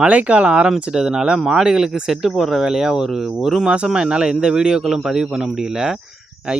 மழைக்காலம் ஆரம்பிச்சிட்டதுனால மாடுகளுக்கு செட்டு போடுற வேலையாக ஒரு ஒரு மாதமாக என்னால் எந்த வீடியோக்களும் பதிவு பண்ண முடியல.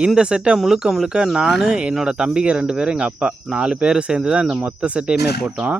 இந்த செட்டை முழுக்க முழுக்க நான் என்னோடய தம்பிங்க ரெண்டு பேரும் எங்கள் அப்பா நாலு பேர் சேர்ந்து தான் இந்த மொத்த செட்டையுமே போட்டோம்.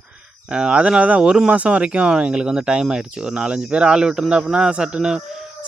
அதனால தான் ஒரு மாதம் வரைக்கும் எங்களுக்கு வந்து டைம் ஆயிடுச்சு ஒரு நாலஞ்சு பேர் ஆள் விட்டுருந்தா அப்படின்னா சட்டுன்னு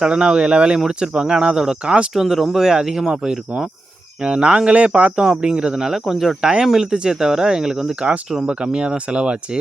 சடனாக எல்லா வேலையும் முடிச்சிருப்பாங்க. ஆனால் அதோட காஸ்ட் வந்து ரொம்பவே அதிகமாக போயிருக்கும். நாங்களே பார்த்தோம் அப்படிங்கிறதுனால கொஞ்சம் டைம் இழுத்துச்சே தவிர எங்களுக்கு வந்து காஸ்ட் ரொம்ப கம்மியாக தான் செலவாச்சு.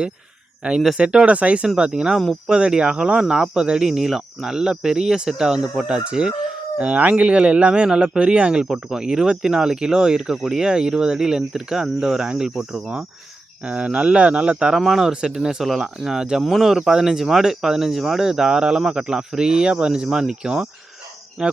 இந்த செட்டோட சைஸ்ன்னு பார்த்தீங்கன்னா முப்பது அடி அகலம் நாற்பது அடி நீளம். நல்ல பெரிய செட்டாக வந்து போட்டாச்சு. ஆங்கிள்கள் எல்லாமே நல்ல பெரிய ஆங்கிள் போட்டிருக்கோம். இருபத்தி நாலு கிலோ இருக்கக்கூடிய இருபது அடி லென்த் இருக்க அந்த ஒரு ஆங்கிள் போட்டிருக்கோம். நல்ல நல்ல தரமான ஒரு செட்டுன்னே சொல்லலாம். ஜம்முன்னு ஒரு பதினஞ்சு மாடு பதினஞ்சு மாடு தாராளமாக கட்டலாம். ஃப்ரீயாக பதினஞ்சு மாடு நிற்கும்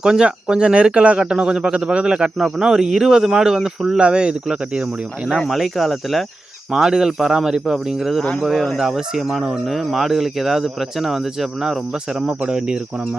கொஞ்சம் கொஞ்சம் நெருக்கலாக கட்டணும். கொஞ்சம் பக்கத்து பக்கத்தில் கட்டணும் அப்படின்னா ஒரு இருபது மாடு வந்து ஃபுல்லாகவே இதுக்குள்ளே கட்டிட முடியும். ஏன்னா மழைக்காலத்தில் மாடுகள் பராமரிப்பு அப்படிங்கிறது ரொம்பவே வந்து அவசியமான ஒன்று மாடுகளுக்கு ஏதாவது பிரச்சனை வந்துச்சு அப்படின்னா ரொம்ப சிரமப்பட வேண்டியது இருக்கும் நம்ம.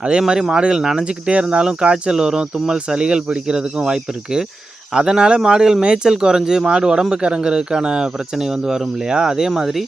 அதே மாதிரி மாடுகள் நனைஞ்சிக்கிட்டே இருந்தாலும் காய்ச்சல் வரும் தும்மல் சளிகள் பிடிக்கிறதுக்கும் வாய்ப்பு இருக்குது அதனால் மாடுகள் மேய்ச்சல் குறைஞ்சி மாடு உடம்புக்கு இறங்குறதுக்கான பிரச்சனை வந்து வரும் இல்லையா? அதே மாதிரி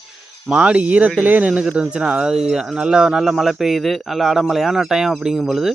மாடு ஈரத்திலே நின்றுக்கிட்டு இருந்துச்சுன்னா அதாவது நல்ல நல்ல மழை பெய்யுது நல்ல அடமழையான டைம் அப்படிங்கும் பொழுது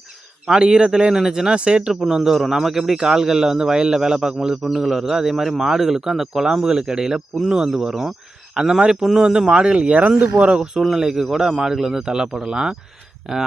மாடு ஈரத்திலே நின்றுச்சுன்னா சேற்று புண்ணு வந்து வரும். நமக்கு எப்படி கால்களில் வந்து வயலில் வேலை பார்க்கும்பொழுது புண்ணுகள் வருதோ அதே மாதிரி மாடுகளுக்கும் அந்த குழாம்புகளுக்கு இடையில் புண்ணு வந்து வரும். அந்த மாதிரி புண்ணு வந்து மாடுகள் இறந்து போகிற சூழ்நிலைக்கு கூட மாடுகள் வந்து தள்ளப்படலாம்.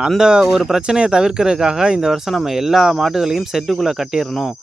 அந்த ஒரு பிரச்சனையை தவிர்க்கிறதுக்காக இந்த வருஷம் நம்ம எல்லா மாடுகளையும் செட்டுக்குள்ளே கட்டிடணும்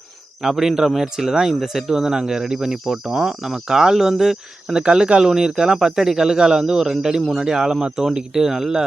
அப்படின்ற முயற்சியில் தான் இந்த செட்டு வந்து நாங்கள் ரெடி பண்ணி போட்டோம். நம்ம கால் வந்து அந்த கல்லுக்கால் ஊனி இருக்கலாம் பத்தடி கல்லுக்காலை வந்து ஒரு ரெண்டு அடி மூணு அடி ஆழமாக தோண்டிக்கிட்டு நல்லா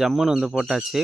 ஜம்முன்னு வந்து போட்டாச்சு.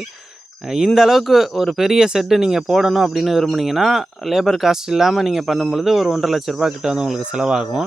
இந்த அளவுக்கு ஒரு பெரிய செட்டு நீங்கள் போடணும் அப்படின்னு விரும்புனீங்கன்னா லேபர் காஸ்ட் இல்லாமல் நீங்கள் பண்ணும் பொழுது ஒரு ஒன்றரை லட்ச ரூபா கிட்ட வந்து உங்களுக்கு செலவாகும்.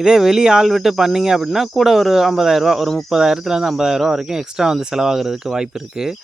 இதே வெளியே ஆள் விட்டு பண்ணீங்க அப்படின்னா கூட ஒரு ஐம்பதாயிரரூபா ஒரு முப்பதாயிரத்துலேருந்து ஐம்பதாயிரரூபா வரைக்கும் எக்ஸ்ட்ரா வந்து செலவாகிறதுக்கு வாய்ப்பு இருக்குது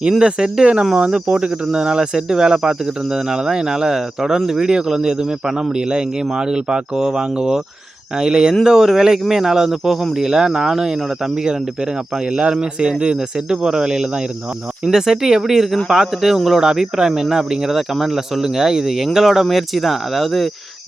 இந்த செட்டு நம்ம வந்து போட்டுக்கிட்டு இருந்ததுனால செட்டு வேலை பார்த்துக்கிட்டு இருந்ததுனால தான் என்னால் தொடர்ந்து வீடியோக்கள் வந்து எதுவுமே பண்ண முடியல. எங்கேயும் மாடுகள் பார்க்கவோ வாங்கவோ இல்லை எந்த ஒரு வேலைக்குமே என்னால் வந்து போக முடியல. நானும் என்னோட தம்பிங்க ரெண்டு பேரும் அப்பா எல்லாருமே சேர்ந்து இந்த செட்டு போகிற வேலையில் தான் இருந்தோம். இந்த செட்டு எப்படி இருக்குன்னு பார்த்துட்டு உங்களோட அபிப்பிராயம் என்ன அப்படிங்கிறத கமெண்டில் சொல்லுங்கள் இது எங்களோட முயற்சி தான். அதாவது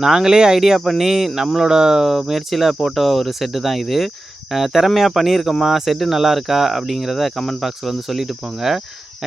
நாங்களே ஐடியா பண்ணி நம்மளோட முயற்சியில் போட்ட ஒரு செட்டு தான் இது. திறமையாக பண்ணியிருக்கோமா? செட்டு நல்லா இருக்கா? அப்படிங்கிறத கமெண்ட் பாக்ஸில் வந்து சொல்லிட்டு போங்க.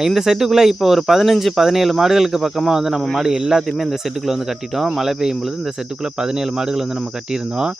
இந்த செட்டுக்குள்ளே இப்போ ஒரு பதினஞ்சு பதினேழு மாடுகளுக்கு பக்கமாக வந்து நம்ம மாடு எல்லாத்தையுமே இந்த செட்டுக்குள்ளே வந்து கட்டிட்டோம். மழை பெய்யும் பொழுது இந்த செட்டுக்குள்ளே பதினேழு மாடுகள் வந்து நம்ம கட்டியிருந்தோம்.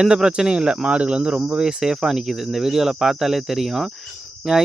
எந்த பிரச்சனையும் இல்லை. மாடுகள் வந்து ரொம்பவே சேஃபாக நிற்கிது இந்த வீடியோவில் பார்த்தாலே தெரியும்.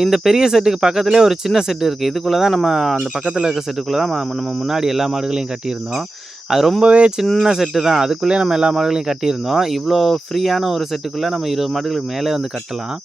இந்த பெரிய செட்டுக்கு பக்கத்துலேயே ஒரு சின்ன செட்டு இருக்குது இதுக்குள்ளே தான் நம்ம அந்த பக்கத்தில் இருக்க செட்டுக்குள்ளே தான் நம்ம முன்னாடி எல்லா மாடுகளையும் கட்டியிருந்தோம். அது ரொம்பவே சின்ன செட்டு தான். அதுக்குள்ளேயே நம்ம எல்லா மாடுகளையும் கட்டியிருந்தோம். இவ்வளோ ஃப்ரீயான ஒரு செட்டுக்குள்ளே நம்ம இருபது மாடுகளுக்கு மேலே வந்து கட்டலாம்.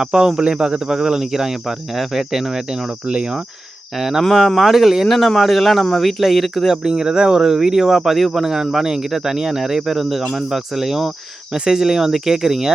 அப்பாவும் பிள்ளையும் பக்கத்து பக்கத்தில் நிற்கிறாங்க பாருங்கள் வேட்டையனும் வேட்டையனோட பிள்ளையும். நம்ம மாடுகள் என்னென்ன மாடுகள்லாம் நம்ம வீட்டில் இருக்குது அப்படிங்கிறத ஒரு வீடியோவாக பதிவு பண்ணுங்க நண்பானு என்கிட்ட தனியாக நிறைய பேர் வந்து கமெண்ட் பாக்ஸ்லேயும் மெசேஜ்லேயும் வந்து கேட்குறீங்க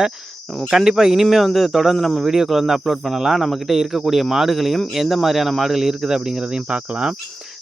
கண்டிப்பாக இனிமேல் வந்து தொடர்ந்து நம்ம வீடியோக்கள் வந்து அப்லோட் பண்ணலாம். நம்மக்கிட்ட இருக்கக்கூடிய மாடுகளையும் எந்த மாதிரியான மாடுகள் இருக்குது அப்படிங்கிறதையும் பார்க்கலாம்.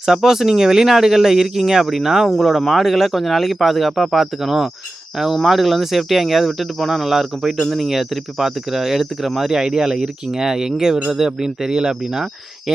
சப்போஸ் நீங்கள் வெளிநாடுகளில் இருக்கீங்க அப்படின்னா உங்களோட மாடுகளை கொஞ்சம் நாளைக்கு பாதுகாப்பாக பார்த்துக்கணும் உங்கள் மாடுகளை வந்து சேஃப்டியாக எங்கேயாவது விட்டுட்டு போனால் நல்லாயிருக்கும். போயிட்டு வந்து நீங்கள் திருப்பி பார்த்துக்கிற எடுத்துக்கிற மாதிரி ஐடியாவில் இருக்கீங்க. எங்கே விடுறது அப்படின்னு தெரியல அப்படின்னா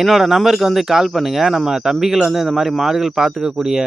என்னோடய நம்பருக்கு வந்து கால் பண்ணுங்கள் நம்ம தம்பிகள் வந்து இந்த மாதிரி மாடுகள் பார்த்துக்கக்கூடிய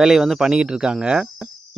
வேலையை வந்து பண்ணிக்கிட்டு இருக்காங்க.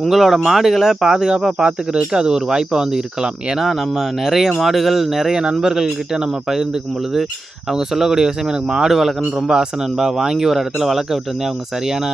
உங்களோட மாடுகளை பாதுகாப்பாக பார்த்துக்கிறதுக்கு அது ஒரு வாய்ப்பாக வந்து இருக்கலாம். ஏன்னா நம்ம நிறைய மாடுகள் நிறைய நண்பர்கள்கிட்ட நம்ம பகிர்ந்துக்கும் பொழுது அவங்க சொல்லக்கூடிய விஷயம் எனக்கு மாடு வளர்க்கணும்னு ரொம்ப ஆசை நண்பா. வாங்கி ஒரு இடத்துல வளர்க்க விட்டுருந்தேன். அவங்க சரியான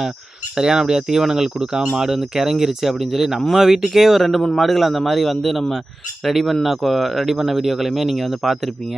சரியானபடியாக தீவனங்கள் கொடுக்காம மாடு வந்து கிறங்கிருச்சு அப்படின்னு சொல்லி நம்ம வீட்டுக்கே ஒரு ரெண்டு மூணு மாடுகள் அந்த மாதிரி வந்து நம்ம ரெடி பண்ண ரெடி பண்ண வீடியோக்களையுமே நீங்கள் வந்து பார்த்துருப்பீங்க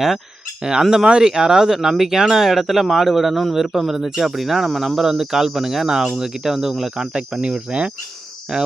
அந்த மாதிரி யாராவது நம்பிக்கையான இடத்துல மாடு விடணும்னு விருப்பம் இருந்துச்சு அப்படின்னா நம்ம நம்பரை வந்து கால் பண்ணுங்கள் நான் அவங்கக்கிட்ட வந்து உங்களை காண்டாக்ட் பண்ணி விடுறேன்.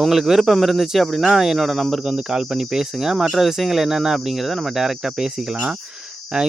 உங்களுக்கு விருப்பம் இருந்துச்சு அப்படின்னா என்னோடய நம்பருக்கு வந்து கால் பண்ணி பேசுங்கள் மற்ற விஷயங்கள் என்னென்ன அப்படிங்கிறத நம்ம டேரெக்டாக பேசிக்கலாம்.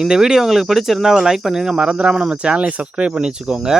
இந்த வீடியோ உங்களுக்கு பிடிச்சிருந்தா ஒரு லைக் பண்ணிடுங்க மறந்துடாமல் நம்ம சேனலை சப்ஸ்கிரைப் பண்ணி வச்சுக்கோங்க.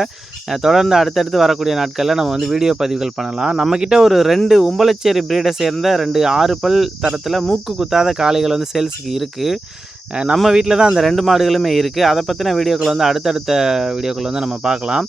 தொடர்ந்து அடுத்தடுத்து வரக்கூடிய நாட்களில் நம்ம வந்து வீடியோ பதிவுகள் பண்ணலாம். நம்மக்கிட்ட ஒரு ரெண்டு உம்பளச்சேரி பிரீடை சேர்ந்த ரெண்டு ஆறு பல் தரத்தில் மூக்கு குத்தாத காளைகள் வந்து சேல்ஸுக்கு இருக்குது நம்ம வீட்டில் தான் அந்த ரெண்டு மாடுகளுமே இருக்குது அதை பற்றின வீடியோக்கள் வந்து அடுத்தடுத்த வீடியோக்கள் வந்து நம்ம பார்க்கலாம்.